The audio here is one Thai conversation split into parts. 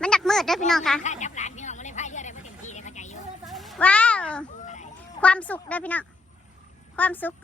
มันดักมืดเด้อพี่น้องค่ะถ้าจับหลานพี่น้องมาเลยพายเรือได้ไม่เต็มที่เลยเข้าใจอยู่ว้าว ความสุขเด้อพี่น้อง ความสุข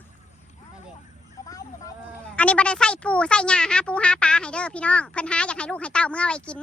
อันนี้บ่ได้ใส่ปูใส่หญ้าหาปูหาปลาให้เด้อพี่น้อง เพิ่นหาอยากให้ลูกให้เต้าเมื่อไว้กิน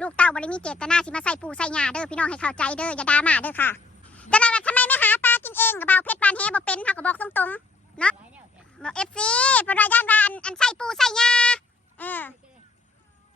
ลูกเต้าบ่ได้มีเจตนาสิมาใส่ปูใส่หญ้าเด้อพี่น้องให้เข้าใจเด้ออย่าด่ามาเด้อค่ะแต่ว่าทำไมไม่หาปลากินเองกับเบาเพชรบานแฮบ่เป็นเฮาก็บอกตรงๆ เนาะบอก FC เพิ่นว่าย่านว่าอันอันใส่ปูใส่หญ้าเออ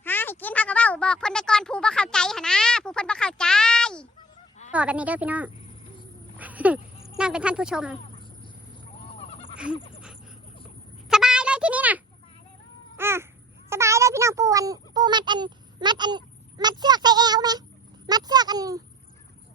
หาให้กินเฮาก็เว้า บอกเพิ่นไปก่อนผู้บ่เข้าใจหั่นนะผู้เพิ่นบ่เข้าใจบอกแบบนี้เด้อพี่น้อง นั่งเป็นท่านผู้ชม สบายเลยที่นี่นะอ่าสบายเลยพี่น้องปูอันปูมัดอัน มัดอัน มัดเชือกใส่แอวไหมมัดเชือกอัน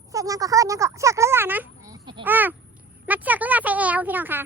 เชือกยังก็เคินยังก็เชือกเรือนะอ่ามัดเชือกเรือใส่แอวพี่น้องค่ะ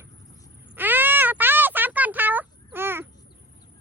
อ้าวไปสามก้อนเท้าอ่า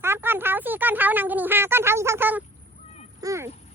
สามก้อนเท้าสี่ก้อนเท้านั่งอยู่นี่ห้าก้อนเท้าอีกเทิง Mm.